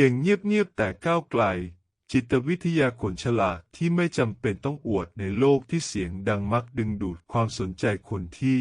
ก่งเงียบๆแต่ก้าวไกล จิตวิทยาคนฉลาดที่ไม่จำเป็นต้องอวดในโลกที่เสียงดังมักดึงดูดความสนใจคนที่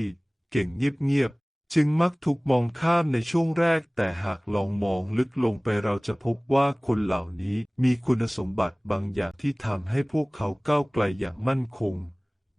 เก่งเงียบๆจึงมักถูกมองข้ามในช่วงแรก แต่หากลองมองลึกลงไปเราจะพบว่าคนเหล่านี้มีคุณสมบัติบางอย่างที่ทำให้พวกเขาก้าวไกลอย่างมั่นคง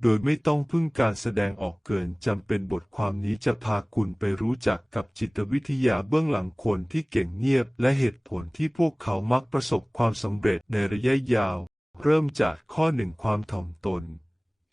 โดยไม่ต้องพึ่งการแสดงออกเกินจำเป็นบทความนี้จะพาคุณไปรู้จักกับจิตวิทยาเบื้องหลังคนที่เก่งเงียบ และเหตุผลที่พวกเขามักประสบความสำเร็จในระยะยาว เริ่มจากข้อหนึ่งความถ่อมตน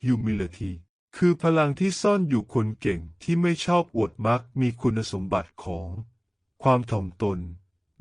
humility คือพลังที่ซ่อนอยู่คนเก่งที่ไม่ชอบอวดมักมีคุณสมบัติของ ความถ่อมตน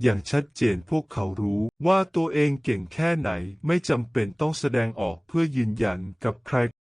อย่างชัดเจนพวกเขารู้ว่าตัวเองเก่งแค่ไหนไม่จำเป็นต้องแสดงออกเพื่อยืนยันกับใคร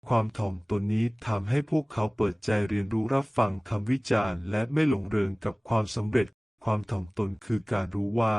ความถ่อมตนนี้ทำให้พวกเขาเปิดใจเรียนรู้รับฟังคำวิจารณ์และไม่หลงเริงกับความสำเร็จ ความถ่อมตนคือการรู้ว่า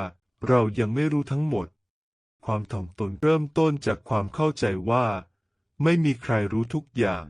เรายังไม่รู้ทั้งหมด ความถ่อมตนเริ่มต้นจากความเข้าใจว่า ไม่มีใครรู้ทุกอย่าง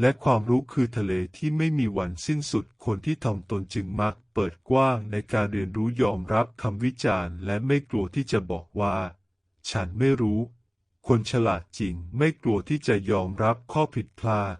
และความรู้คือทะเลที่ไม่มีวันสิ้นสุด คนที่ถ่อมตนจึงมักเปิดกว้างในการเรียนรู้ยอมรับคำวิจารณ์ และไม่กลัวที่จะบอกว่า ฉันไม่รู้ คนฉลาดจริงไม่กลัวที่จะยอมรับข้อผิดพลาด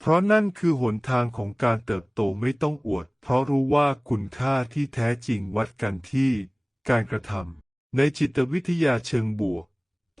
เพราะนั่นคือหนทางของการเติบโตไม่ต้องอวด เพราะรู้ว่าคุณค่าที่แท้จริงวัดกันที่ การกระทำในจิตวิทยาเชิงบวก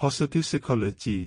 positive psychology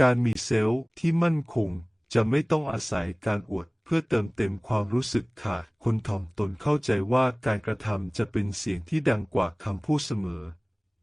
การมีเซลล์ที่มั่นคง จะไม่ต้องอาศัยการอวดเพื่อเติมเต็มความรู้สึกขาดคนถ่อมตนเข้าใจว่าการกระทำจะเป็นเสียงที่ดังกว่าคำพูดเสมอ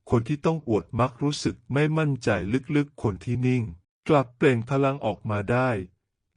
คนที่ต้องอวดมักรู้สึกไม่มั่นใจลึกๆ คนที่นิ่ง กลับเปล่งพลังออกมาได้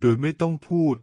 โดยไม่ต้องพูด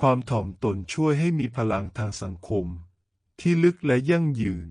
ความถ่อมตนช่วยให้มีพลังทางสังคม ที่ลึกและยั่งยืน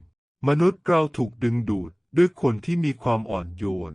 มนุษย์เราถูกดึงดูดด้วยคนที่มีความอ่อนโยน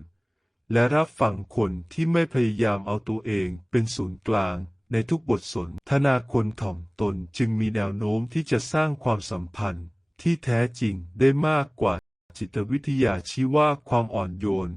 และรับฟังคนที่ไม่พยายามเอาตัวเองเป็นศูนย์กลางในทุกบทสนทนาคนถ่อมตนจึงมีแนวโน้มที่จะสร้างความสัมพันธ์ที่แท้จริงได้มากกว่า จิตวิทยาชี้ว่าความอ่อนโยน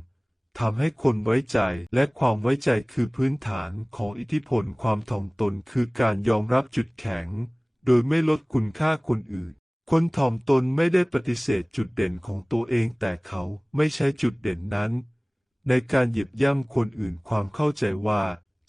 ทำให้คนไว้ใจและความไว้ใจคือพื้นฐานของอิทธิพลความถ่อมตนคือการยอมรับจุดแข็ง โดยไม่ลดคุณค่าคนอื่น คนถ่อมตนไม่ได้ปฏิเสธจุดเด่นของตัวเองแต่เขาไม่ใช้จุดเด่นนั้น ในการเหยียบย่ำคนอื่นความเข้าใจว่า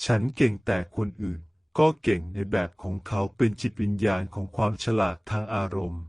ฉันเก่งแต่คนอื่น ก็เก่งในแบบของเขาเป็นจิตวิญญาณของความฉลาดทางอารมณ์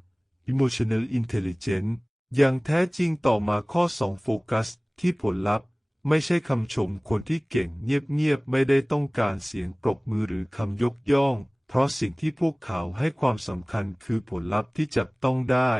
emotional intelligence อย่างแท้จริงต่อมาข้อ 2 โฟกัสที่ผลลัพธ์ ไม่ใช่คำชมคนที่เก่งเงียบๆไม่ได้ต้องการเสียงปรบมือหรือคำยกย่อง เพราะสิ่งที่พวกเขาให้ความสำคัญคือผลลัพธ์ที่จับต้องได้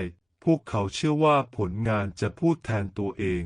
พวกเขาเชื่อว่าผลงานจะพูดแทนตัวเอง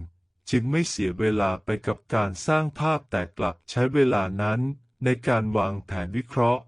จึงไม่เสียเวลาไปกับการสร้างภาพแต่กลับใช้เวลานั้น ในการวางแผนวิเคราะห์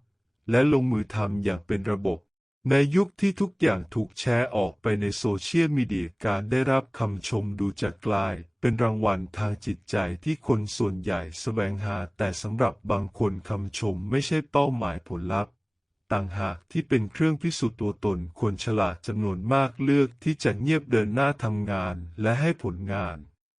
และลงมือทำอย่างเป็นระบบ ในยุคที่ทุกอย่างถูกแชร์ออกไปในโซเชียลมีเดียการได้รับคำชมดูจะกลาย เป็นรางวัลทางจิตใจที่คนส่วนใหญ่แสวงหา แต่สำหรับบางคนคำชมไม่ใช่เป้าหมายผลลัพธ์ ต่างหากที่เป็นเครื่องพิสูจน์ตัวตนคนฉลาดจำนวนมากเลือกที่จะเงียบเดินหน้าทำงานและให้ผลงาน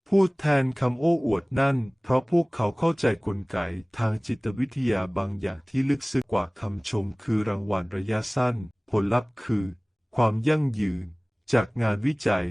พูดแทนคำโอ้อวดนั่น เพราะพวกเขาเข้าใจกลไกทางจิตวิทยาบางอย่างที่ลึกซึ้งกว่าคำชมคือรางวัลระยะสั้น ผลลัพธ์คือ ความยั่งยืน จากงานวิจัย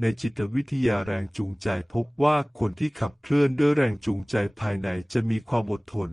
ในจิตวิทยาแรงจูงใจพบว่าคนที่ขับเคลื่อนด้วยแรงจูงใจภายในจะมีความอดทน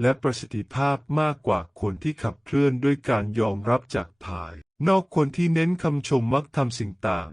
และประสิทธิภาพมากกว่าคนที่ขับเคลื่อนด้วยการยอมรับจากภาย นอกคนที่เน้นคำชมมักทำสิ่งต่าง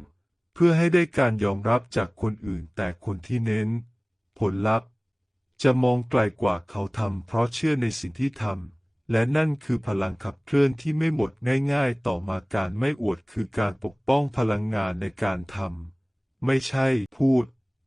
เพื่อให้ได้การยอมรับจากคนอื่น แต่คนที่เน้น ผลลัพธ์ จะมองไกลกว่าเขาทำเพราะเชื่อในสิ่งที่ทำ และนั่นคือพลังขับเคลื่อนที่ไม่หมดง่ายๆ ต่อมาการไม่อวดคือการปกป้องพลังงานในการทำไม่ใช่พูด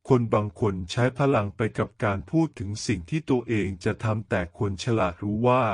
คนบางคนใช้พลังไปกับการพูดถึงสิ่งที่ตัวเองจะทำแต่คนฉลาดรู้ว่า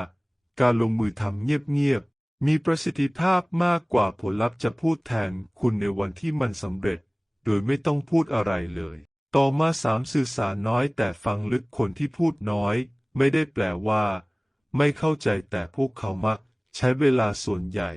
การลงมือทำเงียบๆ มีประสิทธิภาพมากกว่าผลลัพธ์จะพูดแทนคุณในวันที่มันสำเร็จ โดยไม่ต้องพูดอะไรเลย ต่อมาสามสื่อสารน้อยแต่ฟังลึกคนที่พูดน้อย ไม่ได้แปลว่า ไม่เข้าใจแต่พวกเขามัก ใช้เวลาส่วนใหญ่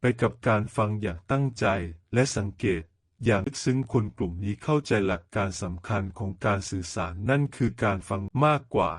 ไปกับการฟังอย่างตั้งใจและสังเกต อย่างลึกซึ้งคนกลุ่มนี้เข้าใจหลักการสำคัญของการสื่อสารนั่นคือการฟังมากกว่า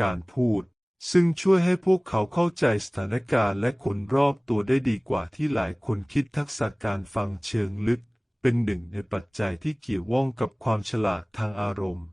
การพูด ซึ่งช่วยให้พวกเขาเข้าใจสถานการณ์และคนรอบตัวได้ดีกว่าที่หลายคนคิดทักษะการฟังเชิงลึก เป็นหนึ่งในปัจจัยที่เกี่ยวข้องกับความฉลาดทางอารมณ์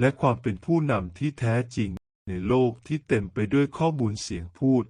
และความเป็นผู้นำที่แท้จริง ในโลกที่เต็มไปด้วยข้อมูลเสียงพูด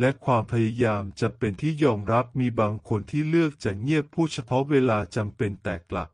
และความพยายามจะเป็นที่ยอมรับมีบางคนที่เลือกจะเงียบพูดเฉพาะเวลาจำเป็นแต่กลับ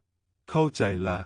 เข้าใจละ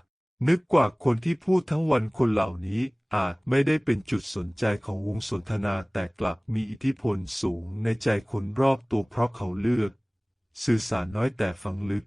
นึกกว่าคนที่พูดทั้งวันคนเหล่านี้อาจไม่ได้เป็นจุดสนใจของวงสนทนาแต่กลับมีอิทธิพลสูงในใจคนรอบตัวเพราะเขาเลือก สื่อสารน้อยแต่ฟังลึก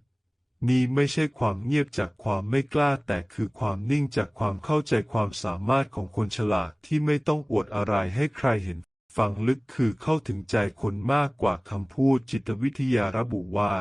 นี่ไม่ใช่ความเงียบจากความไม่กล้า แต่คือความนิ่งจากความเข้าใจความสามารถของคนฉลาดที่ไม่ต้องอวดอะไรให้ใครเห็น ฟังลึกคือเข้าถึงใจคนมากกว่าคำพูดจิตวิทยาระบุว่า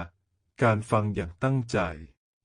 การฟังอย่างตั้งใจ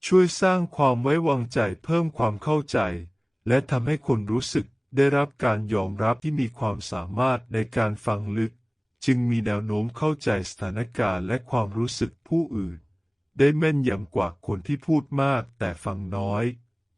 ช่วยสร้างความไว้วางใจเพิ่มความเข้าใจ และทำให้คนรู้สึกได้รับการยอมรับที่มีความสามารถในการฟังลึก จึงมีแนวโน้มเข้าใจสถานการณ์และความรู้สึกผู้อื่น ได้แม่นยำกว่าคนที่พูดมากแต่ฟังน้อย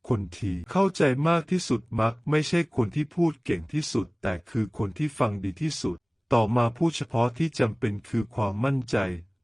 คนที่เข้าใจมากที่สุดมักไม่ใช่คนที่พูดเก่งที่สุด แต่คือคนที่ฟังดีที่สุด ต่อมาพูดเฉพาะที่จำเป็นคือความมั่นใจ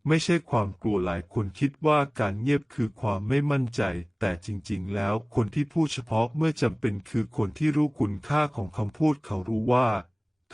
ไม่ใช่ความกลัวหลายคนคิดว่าการเงียบคือความไม่มั่นใจ แต่จริงๆ แล้วคนที่พูดเฉพาะเมื่อจำเป็นคือคนที่รู้คุณค่าของคำพูดเขารู้ว่า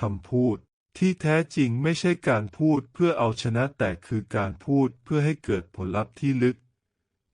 คำพูด ที่แท้จริงไม่ใช่การพูดเพื่อเอาชนะแต่คือการพูดเพื่อให้เกิดผลลัพธ์ที่ลึก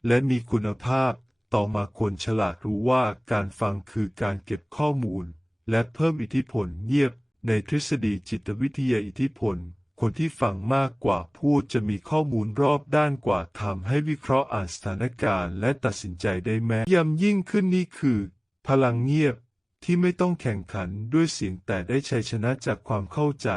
และมีคุณภาพ ต่อมาคนฉลาดรู้ว่าการฟังคือการเก็บข้อมูล และเพิ่มอิทธิพลเงียบ ในทฤษฎีจิตวิทยาอิทธิพล คนที่ฟังมากกว่าพูดจะมีข้อมูลรอบด้านกว่าทำให้วิเคราะห์อ่านสถานการณ์ และตัดสินใจได้แม่นยำยิ่งขึ้นนี่คือ พลังเงียบ ที่ไม่ต้องแข่งขันด้วยเสียงแต่ได้ชัยชนะจากความเข้าใจ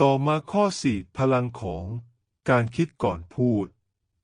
ต่อมาข้อ 4 พลังของการคิดก่อนพูด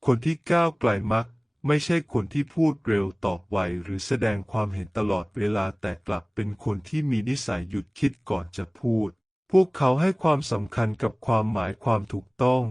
คนที่ก้าวไกลมัก ไม่ใช่คนที่พูดเร็วตอบไวหรือแสดงความเห็นตลอดเวลาแต่กลับเป็นคนที่มีนิสัยหยุดคิดก่อนจะพูด พวกเขาให้ความสำคัญกับความหมายความถูกต้อง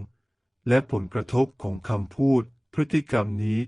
และผลกระทบของคำพูด พฤติกรรมนี้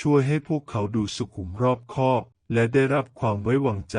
ช่วยให้พวกเขาดูสุขุมรอบคอบ และได้รับความไว้วางใจ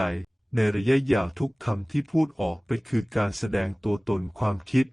ในระยะยาวทุกคำที่พูดออกไปคือการแสดงตัวตนความคิด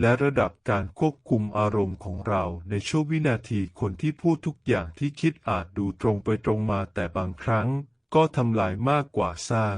และระดับการควบคุมอารมณ์ของเราในช่วงวินาทีคนที่พูดทุกอย่างที่คิดอาจดูตรงไปตรงมาแต่บางครั้ง ก็ทำลายมากกว่าสร้าง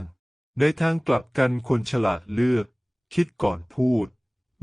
ในทางกลับกันคนฉลาดเลือก คิดก่อนพูด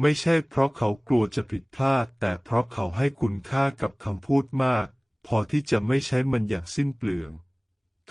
ไม่ใช่เพราะเขากลัวจะผิดพลาด แต่เพราะเขาให้คุณค่ากับคำพูดมาก พอที่จะไม่ใช้มันอย่างสิ้นเปลือง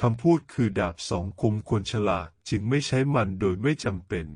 คำพูดคือดาบสองคมคนฉลาดจึงไม่ใช้มันโดยไม่จำเป็น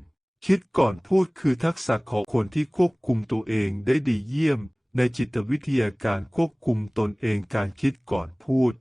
คิดก่อนพูดคือทักษะของคนที่ควบคุมตัวเองได้ดีเยี่ยม ในจิตวิทยาการควบคุมตนเองการคิดก่อนพูด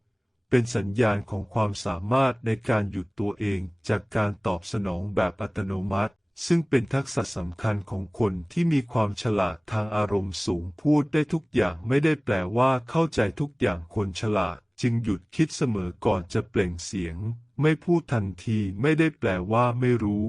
เป็นสัญญาณของความสามารถในการหยุดตัวเองจากการตอบสนองแบบอัตโนมัติ ซึ่งเป็นทักษะสำคัญของคนที่มีความฉลาดทางอารมณ์สูงพูดได้ทุกอย่างไม่ได้แปลว่าเข้าใจทุกอย่างคนฉลาด จึงหยุดคิดเสมอก่อนจะเปล่งเสียง ไม่พูดทันทีไม่ได้แปลว่าไม่รู้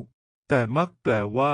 แต่มักแปลว่า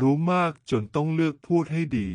รู้มากจนต้องเลือกพูดให้ดี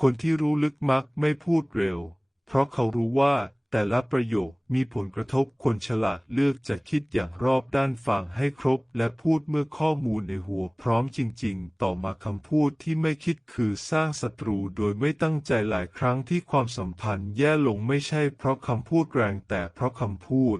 คนที่รู้ลึกมักไม่พูดเร็ว เพราะเขารู้ว่า แต่ละประโยคมีผลกระทบคนฉลาดเลือกจะคิดอย่างรอบด้านฟังให้ครบ และพูดเมื่อข้อมูลในหัวพร้อมจริง ๆ ต่อมาคำพูดที่ไม่คิดคือสร้างศัตรูโดยไม่ตั้งใจหลายครั้งที่ความสัมพันธ์แย่ลงไม่ใช่เพราะคำพูดแรงแต่เพราะคำพูด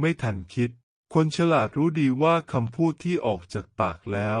ไม่ทันคิด คนฉลาดรู้ดีว่าคำพูดที่ออกจากปากแล้ว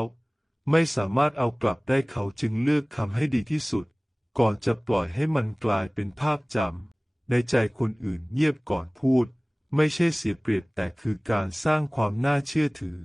ไม่สามารถเอากลับได้เขาจึงเลือกคำให้ดีที่สุด ก่อนจะปล่อยให้มันกลายเป็นภาพจำ ในใจคนอื่นเงียบก่อนพูด ไม่ใช่เสียเปรียบแต่คือการสร้างความน่าเชื่อถือ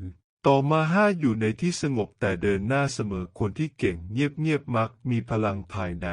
ต่อมาห้าอยู่ในที่สงบแต่เดินหน้าเสมอคนที่เก่งเงียบๆมักมีพลังภายใน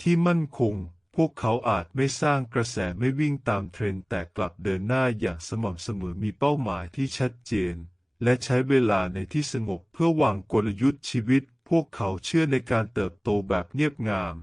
ที่มั่นคงพวกเขาอาจไม่สร้างกระแสไม่วิ่งตามเทรนด์แต่กลับเดินหน้าอย่างสม่ำเสมอมีเป้าหมายที่ชัดเจน และใช้เวลาในที่สงบเพื่อวางกลยุทธ์ชีวิต พวกเขาเชื่อในการเติบโตแบบเงียบงาม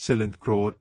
เซเลนโครด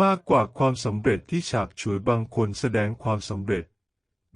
มากกว่าความสำเร็จที่ฉาบฉวยบางคนแสดงความสำเร็จ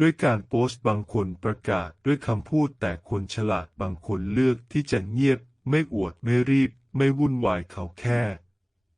ด้วยการโพสต์บางคนประกาศด้วยคำพูดแต่คนฉลาดบางคนเลือกที่จะเงียบ ไม่อวดไม่รีบ ไม่วุ่นวายเขาแค่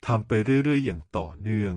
ทำไปเรื่อยๆ อย่างต่อเนื่อง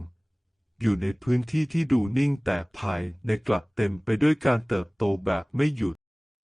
อยู่ในพื้นที่ที่ดูนิ่งแต่ภายในกลับเต็มไปด้วยการเติบโตแบบไม่หยุด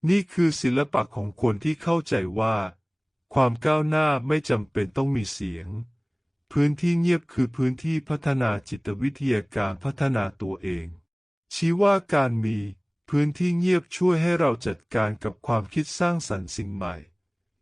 นี่คือศิลปะของคนที่เข้าใจว่า ความก้าวหน้าไม่จำเป็นต้องมีเสียง พื้นที่เงียบคือพื้นที่พัฒนาจิตวิทยาการพัฒนาตัวเอง ชี้ว่าการมีพื้นที่เงียบช่วยให้เราจัดการกับความคิดสร้างสรรค์สิ่งใหม่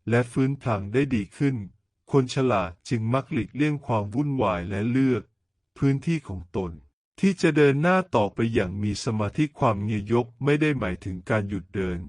และฟื้นพลังได้ดีขึ้น คนฉลาดจึงมักหลีกเลี่ยงความวุ่นวายและเลือก พื้นที่ของตน ที่จะเดินหน้าต่อไปอย่างมีสมาธิความเงียยกไม่ได้หมายถึงการหยุดเดิน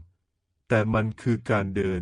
แต่มันคือการเดิน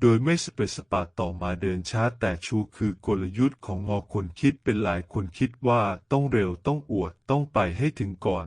โดยไม่สเปซสปาต่อมาเดินช้าแต่ชูคือกลยุทธ์ของงอคนคิดเป็นหลายคนคิดว่าต้องเร็วต้องอวดต้องไปให้ถึงก่อน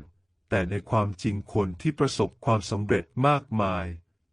แต่ในความจริงคนที่ประสบความสำเร็จมากมาย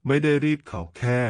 ไม่ได้รีบเขาแค่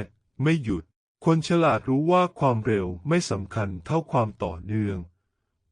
ไม่หยุด คนฉลาดรู้ว่าความเร็วไม่สำคัญเท่าความต่อเนื่อง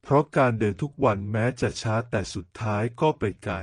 เพราะการเดินทุกวันแม้จะช้าแต่สุดท้ายก็ไปไกล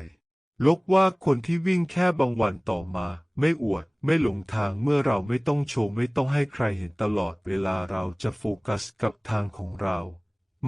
ลกว่าคนที่วิ่งแค่บางวันต่อมา ไม่อวด ไม่หลงทางเมื่อเราไม่ต้องโชว์ไม่ต้องให้ใครเห็นตลอดเวลาเราจะโฟกัสกับทางของเรา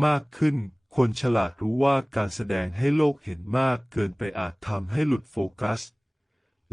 มากขึ้น คนฉลาดรู้ว่าการแสดงให้โลกเห็นมากเกินไปอาจทำให้หลุดโฟกัส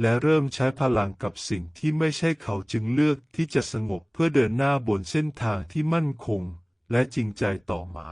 และเริ่มใช้พลังกับสิ่งที่ไม่ใช่เขาจึงเลือกที่จะสงบเพื่อเดินหน้าบนเส้นทางที่มั่นคง และจริงใจต่อมา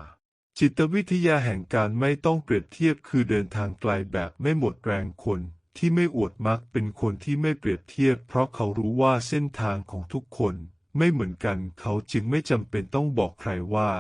จิตวิทยาแห่งการไม่ต้องเปรียบเทียบคือเดินทางไกลแบบไม่หมดแรงคนที่ไม่อวดมักเป็นคนที่ไม่เปรียบเทียบ เพราะเขารู้ว่าเส้นทางของทุกคนไม่เหมือนกัน เขาจึงไม่จำเป็นต้องบอกใครว่า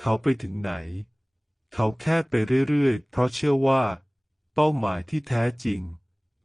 เขาไปถึงไหน เขาแค่ไปเรื่อยๆ เพราะเชื่อว่า เป้าหมายที่แท้จริง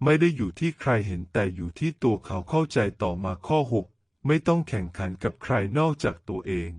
ไม่ได้อยู่ที่ใครเห็นแต่อยู่ที่ตัวเขาเข้าใจต่อมาข้อ 6 ไม่ต้องแข่งขันกับใครนอกจากตัวเอง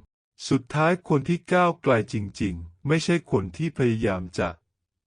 สุดท้ายคนที่ก้าวไกลจริงๆ ไม่ใช่คนที่พยายามจะ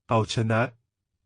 เอาชนะ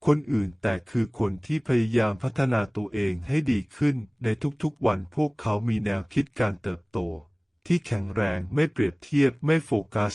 คนอื่นแต่คือคนที่พยายามพัฒนาตัวเองให้ดีขึ้นในทุกๆวันพวกเขามีแนวคิดการเติบโต ที่แข็งแรงไม่เปรียบเทียบไม่โฟกัส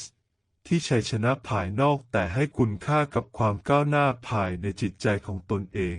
ที่ชัยชนะภายนอกแต่ให้คุณค่ากับความก้าวหน้าภายในจิตใจของตนเอง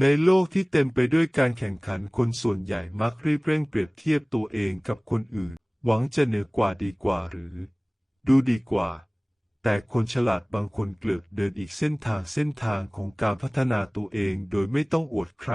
ในโลกที่เต็มไปด้วยการแข่งขันคนส่วนใหญ่มักรีบเร่งเปรียบเทียบตัวเองกับคนอื่น หวังจะเหนือกว่าดีกว่าหรือ ดูดีกว่า แต่คนฉลาดบางคนเกลือกเดินอีกเส้นทางเส้นทางของการพัฒนาตัวเองโดยไม่ต้องอวดใคร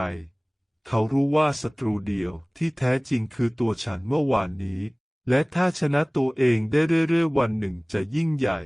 เขารู้ว่าศัตรูเดียวที่แท้จริงคือตัวฉันเมื่อวานนี้ และถ้าชนะตัวเองได้เรื่อยๆวันหนึ่งจะยิ่งใหญ่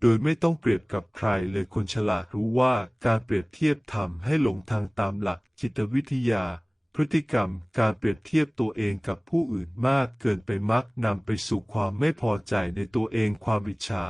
โดยไม่ต้องเปรียบกับใครเลยคนฉลาดรู้ว่าการเปรียบเทียบทำให้หลงทางตามหลักจิตวิทยา พฤติกรรมการเปรียบเทียบตัวเองกับผู้อื่นมากเกินไปมักนำไปสู่ความไม่พอใจในตัวเองความวิชา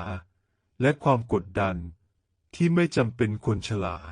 และความกดดัน ที่ไม่จำเป็นคนฉลาด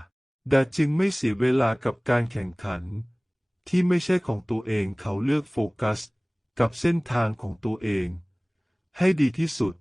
แต่จึงไม่เสียเวลากับการแข่งขัน ที่ไม่ใช่ของตัวเองเขาเลือกโฟกัส กับเส้นทางของตัวเอง ให้ดีที่สุด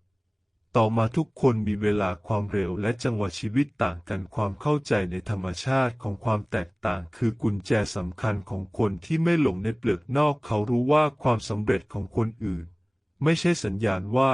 ต่อมาทุกคนมีเวลาความเร็วและจังหวะชีวิตต่างกันความเข้าใจในธรรมชาติของความแตกต่าง คือกุญแจสำคัญของคนที่ไม่หลงในเปลือกนอกเขารู้ว่าความสำเร็จของคนอื่น ไม่ใช่สัญญาณว่า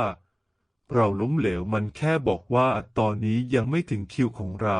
เราล้มเหลวมันแค่บอกว่าตอนนี้ยังไม่ถึงคิวของเรา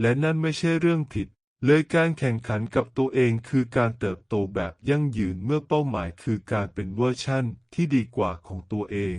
และนั่นไม่ใช่เรื่องผิด เลยการแข่งขันกับตัวเองคือการเติบโตแบบยั่งยืนเมื่อเป้าหมายคือการเป็นเวอร์ชั่นที่ดีกว่าของตัวเอง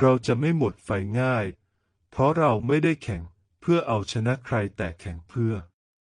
เราจะไม่หมดไฟง่าย เพราะเราไม่ได้แข่งเพื่อเอาชนะใครแต่แข่งเพื่อ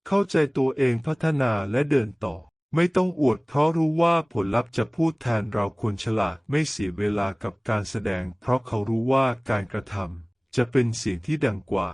เข้าใจตัวเองพัฒนาและเดินต่อ ไม่ต้องอวดเพราะรู้ว่าผลลัพธ์จะพูดแทนเราควรฉลาดไม่เสียเวลากับการแสดง เพราะเขารู้ว่าการกระทำจะเป็นเสียงที่ดังกว่า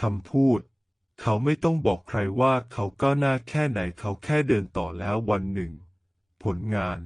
คำพูด เขาไม่ต้องบอกใครว่าเขาก้าวหน้าแค่ไหนเขาแค่เดินต่อแล้ววันหนึ่ง ผลงาน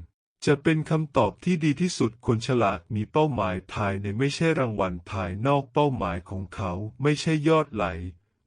จะเป็นคำตอบที่ดีที่สุดคนฉลาดมีเป้าหมายภายในไม่ใช่รางวัลภายนอกเป้าหมายของเขาไม่ใช่ยอดไหล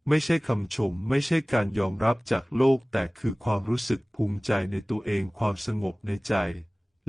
ไม่ใช่คำชม ไม่ใช่การยอมรับจากโลก แต่คือความรู้สึกภูมิใจในตัวเองความสงบในใจ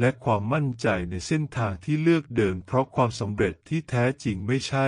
และความมั่นใจในเส้นทางที่เลือกเดิน เพราะความสำเร็จที่แท้จริงไม่ใช่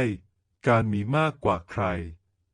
การมีมากกว่าใคร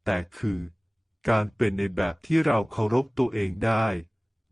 แต่คือ การเป็นในแบบที่เราเคารพตัวเองได้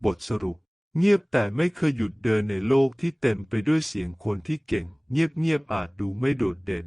บทสรุป เงียบแต่ไม่เคยหยุดเดินในโลกที่เต็มไปด้วยเสียงคนที่เก่ง เงียบๆอาจดูไม่โดดเด่น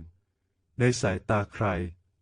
ในสายตาใคร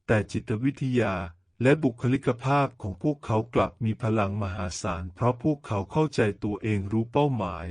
แต่จิตวิทยาและบุคลิกภาพของพวกเขากลับมีพลังมหาศาล เพราะพวกเขาเข้าใจตัวเองรู้เป้าหมาย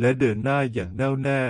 และเดินหน้าอย่างแน่วแน่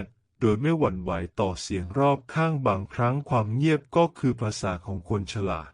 โดยไม่หวั่นไหวต่อเสียงรอบข้างบางครั้งความเงียบก็คือภาษาของคนฉลาด